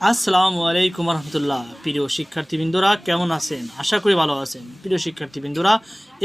আসসালামু আলাইকুম রহমতুল্লাহ। প্রিয় শিক্ষার্থীবৃন্দরা, কেমন আছেন? আশা করি ভালো আছেন। প্রিয় শিক্ষার্থীবৃন্দরা,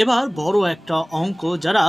এবার বড় একটা অঙ্ক যারা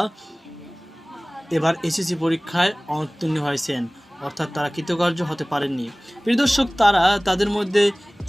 এবার এসএসসি পরীক্ষায় উত্তীর্ণ হয়েছেন, অর্থাৎ তারা কৃতকার্য হতে পারেননি। প্রিয় দর্শক, তারা তাদের মধ্যে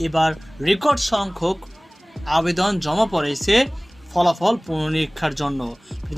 এবার রেকর্ড সংখ্যক আবেদন জমা পড়েছে। ফলাফল পুনরীক্ষার জন্য।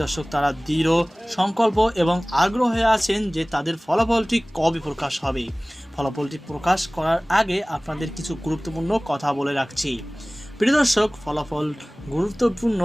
দর্শক, তারা দৃঢ়, সংকল্প এবং আগ্রহ হয়ে আছেন যে তাদের ফলাফলটি কবে প্রকাশ হবে। ফলাফলটি প্রকাশ করার আগে আপনাদের কিছু গুরুত্বপূর্ণ কথা বলে রাখছি। প্রিয় দর্শক, ফলাফল গুরুত্বপূর্ণ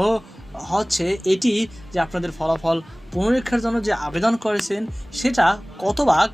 হচ্ছে এটি যে আপনাদের ফলাফল পুনরীক্ষার জন্য যে আবেদন করেছেন, সেটা কত ভাগ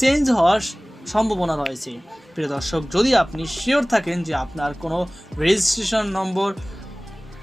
চেঞ্জ হওয়ার সম্ভাবনা রয়েছে। প্রিয় দর্শক, যদি আপনি শিওর থাকেন যে আপনার কোনো registration number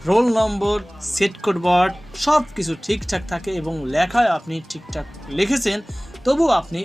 roll number set code board সব কিছু ঠিকঠাক থাকে এবং লেখায় আপনি ঠিকঠাক লিখেছেন তবু আপনি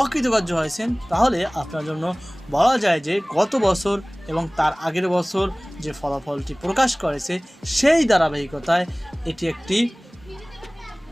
অকৃতকার্য হয়েছেন, তাহলে আপনার জন্য বলা যায় যে গত বছর এবং তার আগের বছর যে ফলাফলটি প্রকাশ করেছে, সেই ধারাবাহিকতায় এটি একটি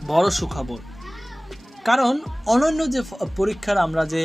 বড় সুখবর। কারণ অনন্য যে পরীক্ষার আমরা যে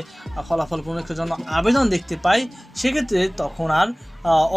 ফলাফল পরীক্ষার জন্য আবেদন দেখতে পাই, সেক্ষেত্রে তখন আর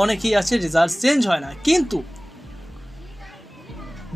অনেকেই আছে রেজাল্ট চেঞ্জ হয় না। কিন্তু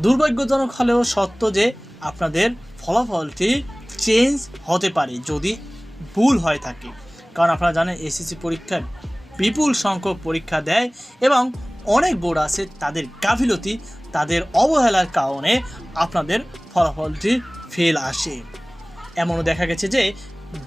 দুর্ভাগ্যজনক হলেও সত্য যে, আপনাদের ফলাফলটি চেঞ্জ হতে পারে যদি ভুল হয়ে থাকে। কারণ আপনারা জানেন এসএসসি পরীক্ষায় বিপুল সংখ্যক পরীক্ষা দেয় এবং অনেক বোর্ড আছে, তাদের গাফিলতি, তাদের অবহেলার কারণে আপনাদের ফলাফলটি ফেল আসে। এমনও দেখা গেছে যে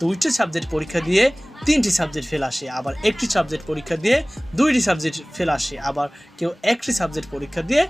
দুইটি সাবজেক্ট পরীক্ষা দিয়ে তিনটি সাবজেক্ট ফেল আসে, আবার একটি সাবজেক্ট পরীক্ষা দিয়ে দুইটি সাবজেক্ট ফেল আসে, আবার কেউ একটি সাবজেক্ট পরীক্ষা দিয়ে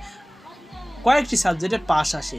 কয়েকটি সাবজেক্টে পাস আসে।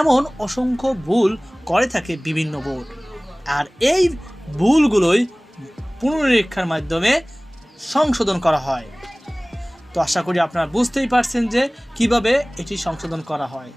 এমন অসংখ্য ভুল করে থাকে বিভিন্ন বোর্ড। আর এই ভুলগুলোই পুনরীক্ষার মাধ্যমে সংশোধন করা হয়। তো আশা করি আপনারা বুঝতেই পারছেন যে কীভাবে এটি সংশোধন করা হয়।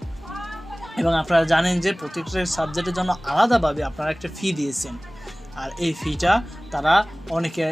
এবং আপনারা জানেন যে প্রত্যেকটা সাবজেক্টের জন্য আলাদাভাবে আপনারা একটা ফি দিয়েছেন। আর এই ফিটা তারা অনেকে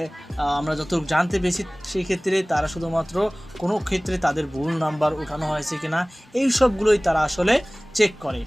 আমরা যতটুকু জানতে পেরেছি সেই ক্ষেত্রে তারা শুধুমাত্র কোনো ক্ষেত্রে তাদের ভুল নাম্বার ওঠানো হয়েছে কিনা, এই সবগুলোই তারা আসলে চেক করে।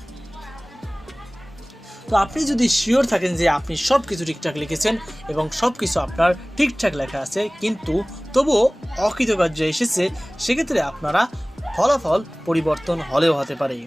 তো আপনি যদি শিওর থাকেন যে আপনি সব কিছু ঠিকঠাক লিখেছেন এবং সব কিছু আপনার ঠিকঠাক লেখা আছে, কিন্তু তবুও অকৃতকার্য এসেছে, সেক্ষেত্রে আপনারা ফলাফল পরিবর্তন হলেও হতে পারে।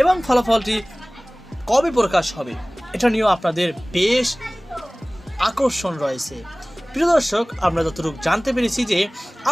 এবং ফলাফলটি কবে প্রকাশ হবে, এটা নিয়েও আপনাদের বেশ আকর্ষণ রয়েছে। প্রিয় দর্শক, আমরা যতটুকু জানতে পেরেছি যে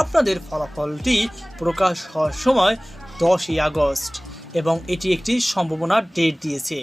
আপনাদের ফলাফলটি প্রকাশ হওয়ার সময় দশই আগস্ট, এবং এটি একটি সম্ভাবনার ডেট দিয়েছে।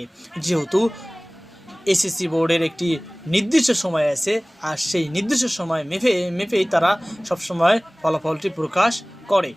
যেহেতু এসএসসি বোর্ডের একটি নির্দিষ্ট সময় আছে, আর সেই নির্দিষ্ট সময় মেপে, মেপেই তারা সবসময় ফলাফলটি প্রকাশ করে।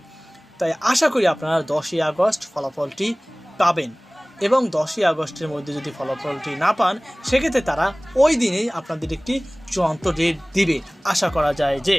তাই আশা করি আপনারা দশই আগস্ট ফলাফলটি পাবেন। এবং দশই আগস্টের মধ্যে যদি ফলাফলটি না পান, সেক্ষেত্রে তারা ওই দিনেই আপনাদের একটি চূড়ান্ত ডেট দিবে। আশা করা যায় যে,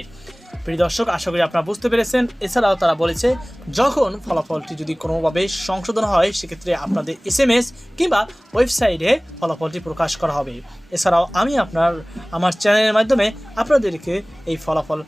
প্রিয় দর্শক, আশা করি আপনারা বুঝতে পেরেছেন। এছাড়াও তারা বলেছে, যখন ফলাফলটি যদি কোনোভাবে সংশোধন হয়, সেক্ষেত্রে আপনাদের এস এম এস কিংবা ওয়েবসাইটে ফলাফলটি প্রকাশ করা হবে। এছাড়াও আমি আপনার, আমার চ্যানেলের মাধ্যমে আপনাদেরকে এই ফলাফল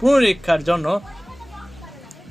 পুনরীক্ষার জন্য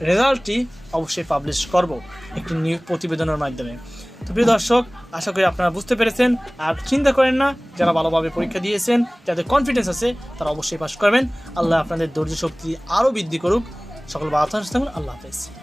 রেজাল্টটি অবশ্যই পাবলিশ করব একটি নিউজ প্রতিবেদনের মাধ্যমে। তো প্রিয় দর্শক, আশা করি আপনারা বুঝতে পেরেছেন। আর চিন্তা করেন না, যারা ভালোভাবে পরীক্ষা দিয়েছেন, যাদের কনফিডেন্স আছে, তারা অবশ্যই পাশ করবেন। আল্লাহ আপনাদের ধৈর্য শক্তি আরও বৃদ্ধি করুক। সকল বার্তা আল্লাহ হাফেজ।